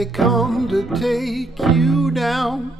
they come to take you down.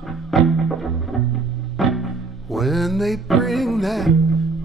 When they bring that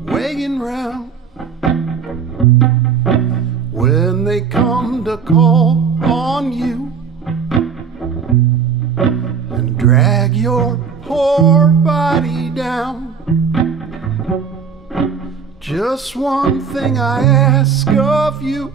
wagon round. When they come to call on you and drag your poor body down. Just one thing I ask of you.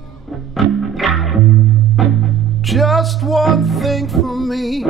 Just one thing from me.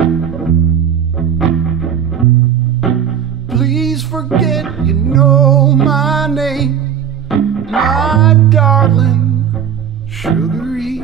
Please forget you know my name, my darling, Sugaree.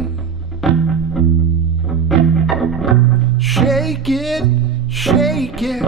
Shake it, shake it,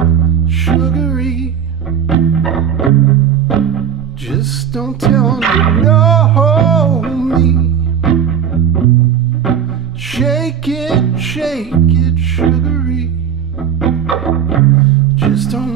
Sugaree. Just don't tell me you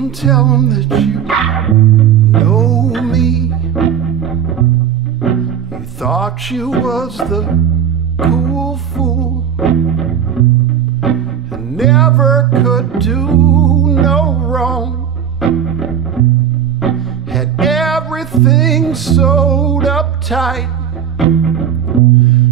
Don't tell them that you know me. You thought you was the cool fool and never could do no wrong. Had everything sewed up tight.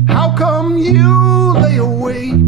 How come you lay awake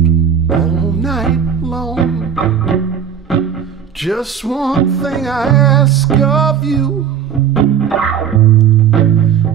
Just one thing I ask of you.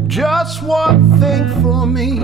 Just one thing for me.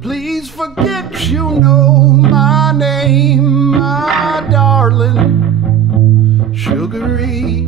Please forget you know my name, my darling, Sugaree.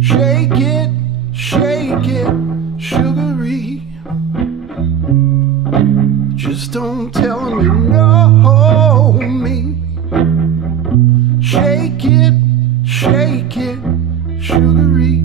Shake it, shake it, Sugaree. Just don't tell Sugaree.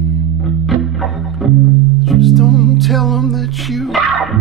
Just don't tell them that you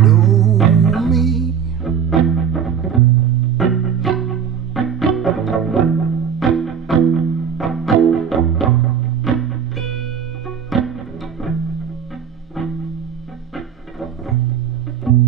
know me.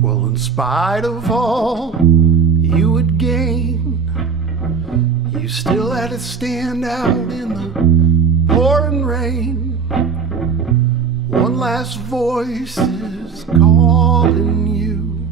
Well, in spite of all you would gain, you still had to stand out in the pouring rain. One last voice is calling you,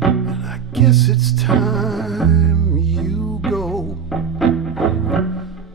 and I guess it's time you go.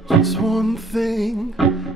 Just one thing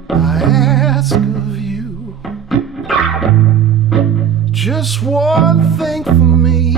I ask of you. Just one thing for me.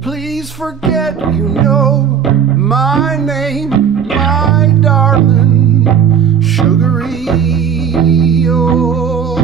Please forget you know my name, my darling, Sugaree. Oh,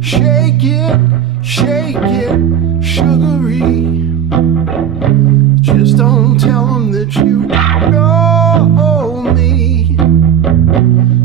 shake it, shake it, Sugaree. Just don't tell them that you know me.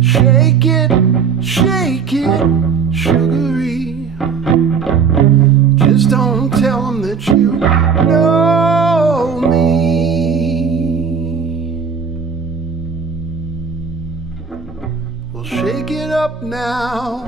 Shake it, shake it, Sugaree. Shake it up now,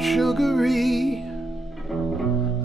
Sugaree.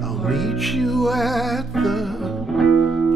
I'll meet you at the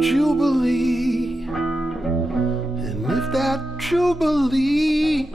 Jubilee. And if that Jubilee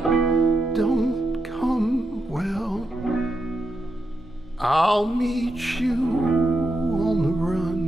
don't come well, I'll meet you on the run.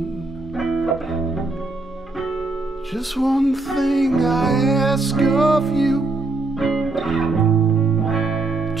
Just one thing I ask of you.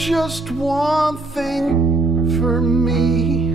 Just one thing for me.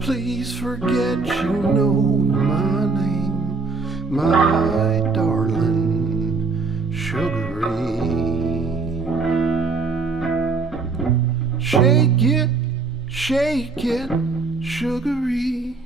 Please forget you know my name, my darling, Sugaree. Shake it, shake it, Sugaree.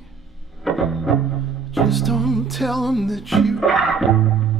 Just don't tell them that you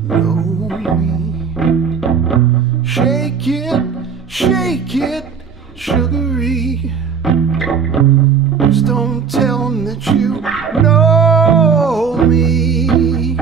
know me shake it Sugaree. Just don't tell them that you know me.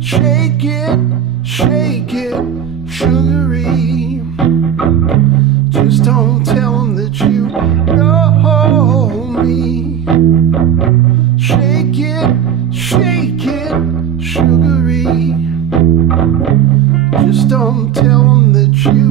Shake it, shake it Sugaree. Just don't tell them that you know me. Shake it, shake it Sugaree. Just don't tell them that you.